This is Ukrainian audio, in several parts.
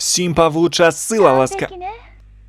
Всім павуча сила, ласка.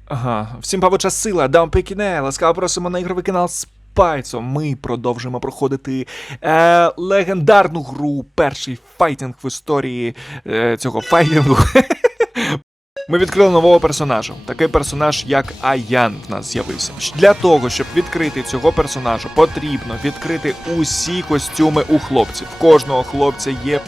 Ага, всім павуча сила, дам пекіне, ласкаво просимо на ігровий канал Спайцо. Ми продовжуємо проходити е, легендарну гру, перший файтинг в історії е, цього файтингу. Ми відкрили нового персонажа. Такий персонаж, як Аян, в нас з'явився. Для того, щоб відкрити цього персонажа, потрібно відкрити усі костюми у хлопців. В кожного хлопця є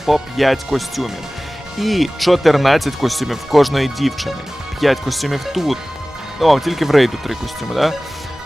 по 5 костюмів. І 14 костюмів кожної дівчини. 5 костюмів тут. О, тільки в рейду 3 костюми, да?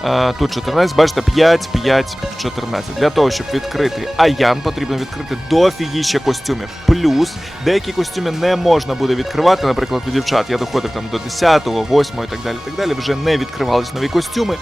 А, тут 14, бачите, 5, 5, 14. Для того, щоб відкрити Аян, потрібно відкрити дофігіще костюмів. Плюс деякі костюми не можна буде відкривати. Наприклад, у дівчат я доходив там до 10-го, 8-го і так далі. так далі. Вже не відкривались нові костюми.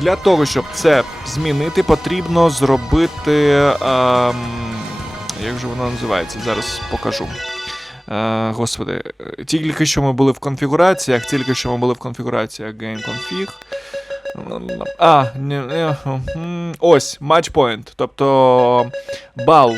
Для того, щоб це змінити, потрібно зробити. Ем, як же воно називається? Зараз покажу. Е, господи, тільки що ми були в конфігураціях, тільки що ми були в конфігураціях Game Config. А, ні, ні, ось, point. Тобто бал.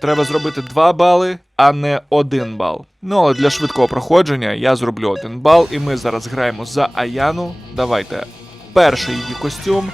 Треба зробити 2 бали, а не 1 бал. Ну, але для швидкого проходження я зроблю 1 бал, і ми зараз граємо за Аяну. Давайте. Перший її костюм.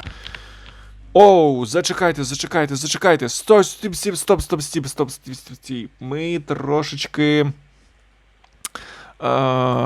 Оу, зачекайте, зачекайте, зачекайте. Стой, стоп, стоп, стоп, стоп, стоп, стоп, стоп, стоп, стоп. Ми трошечки. Е,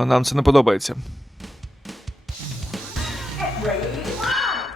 нам це не подобається.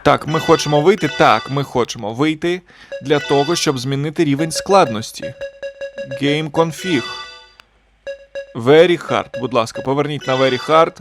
Так, ми хочемо вийти. Так, ми хочемо вийти для того, щоб змінити рівень складності. Game config. Very hard. Будь ласка, поверніть на Very hard.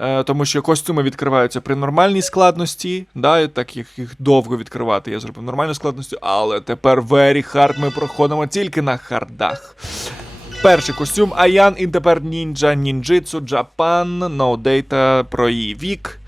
Е, тому що костюми відкриваються при нормальній складності, да, так їх, їх довго відкривати. Я зробив нормальну складності, але тепер Very Hard ми проходимо тільки на хардах. Перший костюм Аян і тепер нінджа, нінджитсу, Джапан, Data про її вік.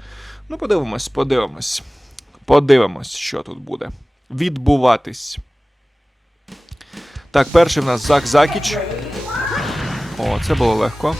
Ну, подивимось, подивимось. Подивимось, що тут буде. Відбуватись. Так, перший в нас Зак Закіч. О, це було легко.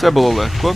Це було легко.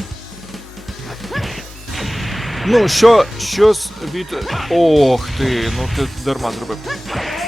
Ну, що щось від. Ох ти, ну ти дарма зробив.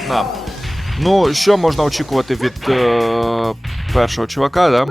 На. Ну, що можна очікувати від е... першого чувака, да?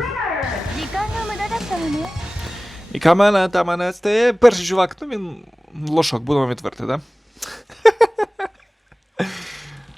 І камена та мене стає. Перший чувак, ну він лошок, будемо відверти, да?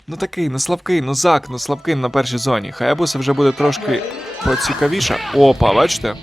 Ну такий, ну слабкий, ну зак, ну слабкий на першій зоні. Хай абуса вже буде трошки поцікавіше. Опа, бачите?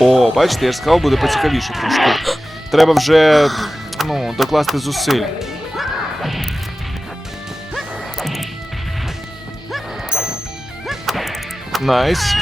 О, бачите, я ж сказав, буде поцікавіше трошки. Треба вже ну, докласти зусиль. Найс.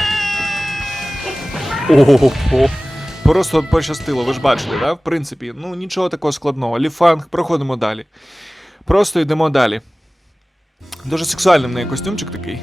Ого. Просто пощастило, ви ж бачили, да? В принципі, ну нічого такого складного. Ліфанг, проходимо далі. Просто йдемо далі. Дуже сексуальний в неї костюмчик такий.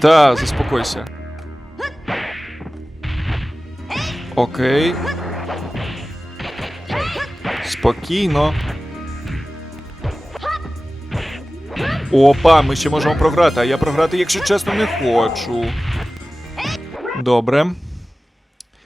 Та, заспокойся. Окей. Спокійно. Опа, ми ще можемо програти, а я програти, якщо чесно, не хочу. Добре.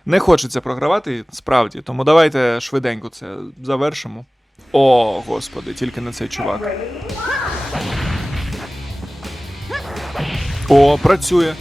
Не хочеться програвати, справді, тому давайте швиденько це завершимо. О, господи, тільки не цей чувак. О, працює.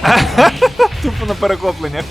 Тупо на перехопленнях.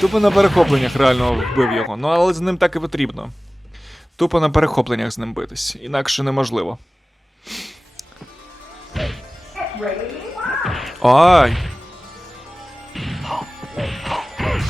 Тупо на перехопленнях реально вбив його. Ну, але з ним так і потрібно. Тупо на перехопленнях з ним битись. Інакше неможливо. Ай!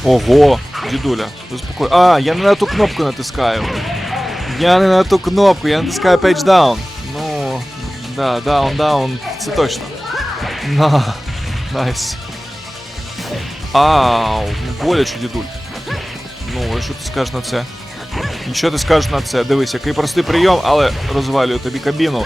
Ого, дідуля, заспокой. А, я не на ту кнопку натискаю. Я не на ту кнопку, я натискаю page down. Ну, да, down, down, це точно. На, найс. Ау, боляче, дідуль. Ну, і що ти скажеш на це? І що ти скажеш на це? Дивись, який простий прийом, але розвалюю тобі кабіну.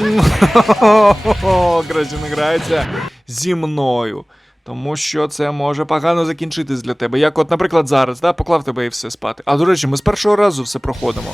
Краще не грається зі мною. Тому що це може погано закінчитись для тебе. Як, от, наприклад, зараз, да, поклав тебе і все спати. А до речі, ми з першого разу все проходимо.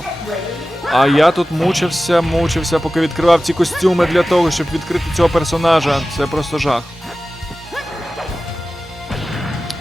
А я тут мучився, мучився, поки відкривав ці костюми для того, щоб відкрити цього персонажа. Це просто жах.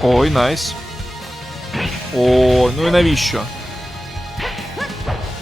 Ой, найс. О, ну і навіщо?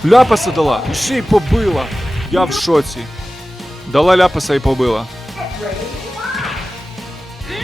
Ляпаса дала, і ще й побила. Я в шоці. Дала ляпаса і побила.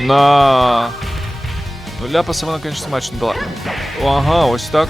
На. Ну, ляпаса вона, звісно, смачно дала. Ага, ось так.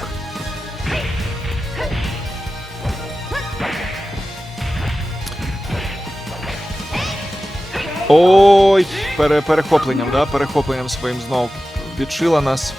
Ой, пере, перехопленням, да? Перехопленням своїм знов відшила нас.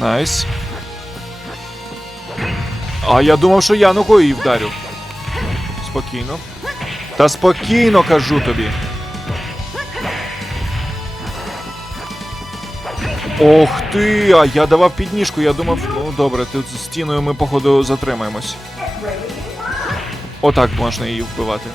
Найс. А я думав, що я ногою її вдарю. Спокійно. Та спокійно кажу тобі. Ох ти! А я давав підніжку, я думав, ну добре, тут з стіною ми, походу, затримаємось. Отак можна її вбивати.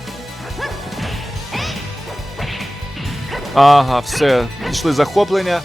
Ага, все, пішли захоплення.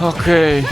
Окей.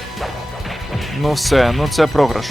Ну все, ну це програш.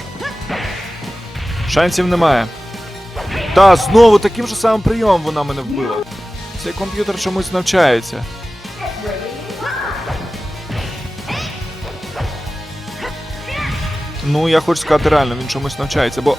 Шансів немає. Та, знову таким же самим прийомом вона мене вбила. Цей комп'ютер чомусь навчається. Ну, я хочу сказати реально, він чомусь навчається, бо.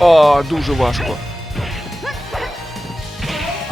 А, дуже важко.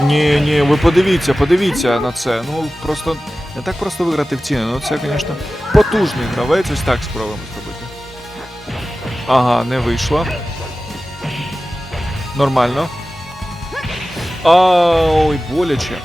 Ні, ні, ви подивіться, подивіться на це. Ну, просто не так просто виграти в ціни. Ну, це, звісно, потужний гравець. Ось так спробуємо зробити. Ага, не вийшло. Нормально. А, ой, боляче.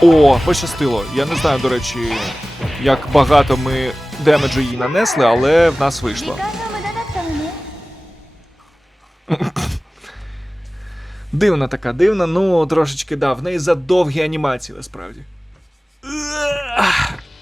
О, пощастило. Я не знаю, до речі, як багато ми демеджу їй нанесли, але в нас вийшло. Дивна така, дивна, ну трошечки да, в неї задовгі анімації насправді.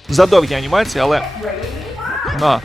Задовгі анімації, але. На.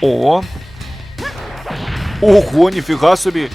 О. Ого, ніфіга собі.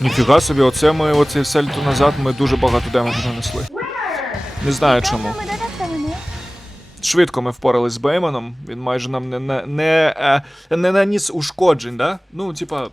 Ніфіга собі, оце ми оцей сальто назад ми дуже багато демеджу нанесли. Не знаю чому. Швидко ми впорались з Бейманом. Він майже нам не не, не, е, не наніс ушкоджень, да? Ну, типа.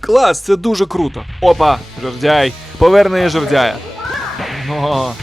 Клас, це дуже круто. Опа, жердяй. Поверне жердяя. Но...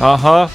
Ага.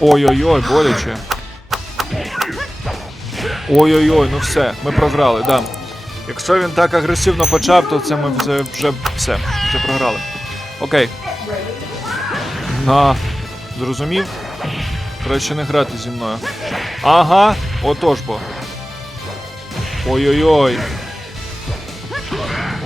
Ой-ой-ой, боляче. Ой-ой-ой, ну все, ми програли, да. Якщо він так агресивно почав, то це ми вже, вже все, вже програли. Окей. На. Зрозумів? Краще не грати зі мною. Ага, отож бо. Ой-ой-ой.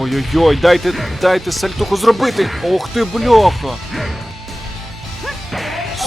Ой-ой-ой, дайте, дайте сальтуху зробити. Ох ти, бляха.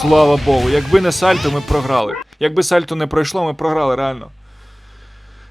Слава Богу, якби не сальто, ми програли. Якби сальто не пройшло, ми програли реально.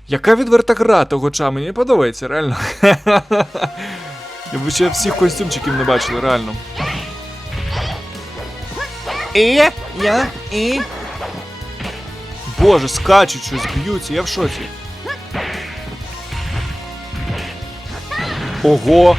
Яка відверта гра того ча, мені подобається, реально. Я Ви ще всіх костюмчиків не бачили, реально. І, я, і. Боже, скачуть щось, б'ються, я в шоці. Ого.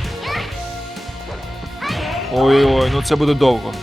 Ой-ой, ну це буде довго.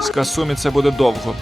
З Касумі це буде довго.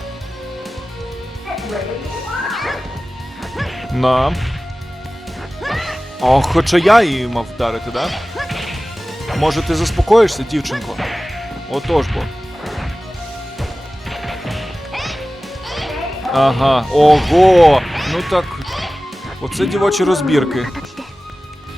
На. О, хоча я її мав вдарити, да? Може, ти заспокоїшся, дівчинко? Отож бо. Ага, ого! Ну так. Оце дівочі розбірки.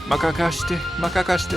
Макакашти, макакашти.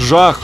Жах.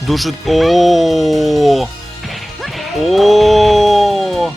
Дуже. О. О.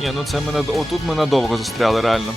Ні, ну це ми над... Отут ми надовго застряли, реально.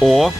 О.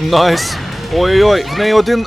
Найс. Ой-ой-ой, в неї один.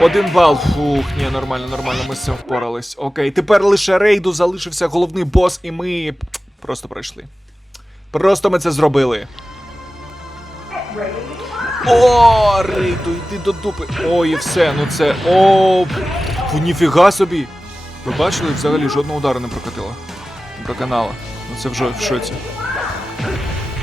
Один бал. Фух, ні, нормально, нормально, ми з цим впорались. Окей, тепер лише рейду залишився головний бос, і ми просто пройшли. Просто ми це зробили. О, рейду, йди до дупи. Ой, і все, ну це. О, ніфіга собі. Ви бачили, взагалі жодного удару не прокатило. про канала. Ну це вже в шоці.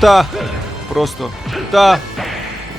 Та! Просто. Та!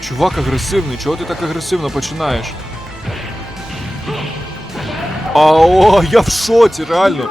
Чувак агресивний, чого ти так агресивно починаєш? А, о, я в шоці, реально.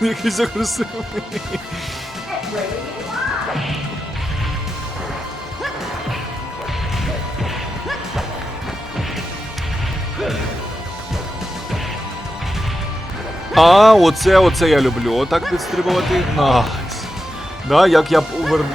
Якийсь агресивний. А, оце, оце я люблю. Отак підстрибувати. Найс. Да, як я поверну.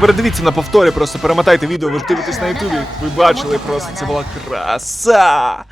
Передивіться на повторі, просто перемотайте відео, ви ж дивитесь на ютубі. Ви бачили просто, це була краса.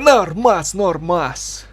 Нормас, нормас.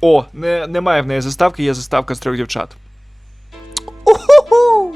О, не, немає в неї заставки, є заставка з трьох дівчат. Уху!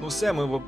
Ну все, ми,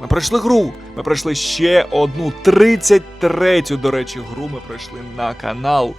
ми пройшли гру. Ми пройшли ще одну 33-ю, до речі, гру ми пройшли на канал.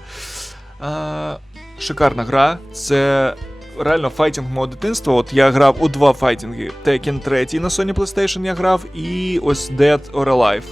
А, шикарна гра. Це реально файтінг мого дитинства. От я грав у два файтінги. Tekken 3 на Sony PlayStation я грав, і ось Dead or Alive.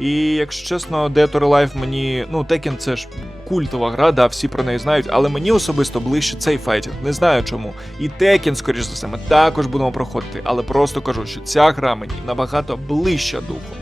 І якщо чесно, Dead or Alive мені. Ну, Tekken це ж культова гра, да, всі про неї знають, але мені особисто ближче цей файтінг. Не знаю чому. І Tekken, скоріш за все, ми також будемо проходити. Але просто кажу, що ця гра мені набагато ближча духом.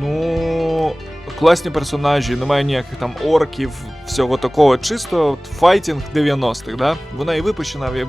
Ну, класні персонажі, немає ніяких там орків, всього такого. Чисто файтінг 90-х, да? Вона і випущена, в-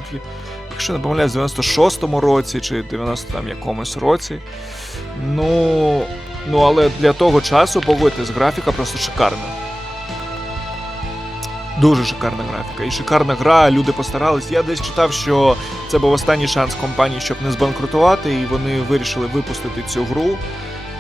якщо не помиляюсь, в 96-му році чи 90 там якомусь році. Ну. Ну, але для того часу, погодьтесь, графіка просто шикарна. Дуже шикарна графіка. І шикарна гра, люди постарались. Я десь читав, що це був останній шанс компанії, щоб не збанкрутувати, і вони вирішили випустити цю гру.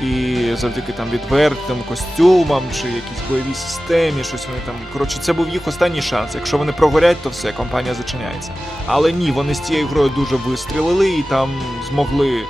І завдяки там відвертим костюмам чи якійсь бойовій системі, щось вони там. Коротше, це був їх останній шанс. Якщо вони прогорять, то все, компанія зачиняється. Але ні, вони з цією грою дуже вистрілили і там змогли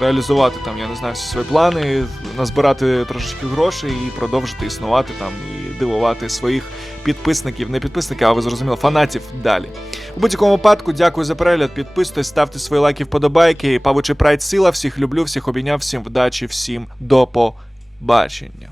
реалізувати там, я не знаю, всі свої плани, назбирати трошечки грошей і продовжити існувати там і дивувати своїх підписників, не підписників, а ви зрозуміли, фанатів далі. У будь-якому випадку, дякую за перегляд. Підписуйтесь, ставте свої лайки, вподобайки. Павучий прайд сила. Всіх люблю, всіх обійняв, всім вдачі, всім до побачення.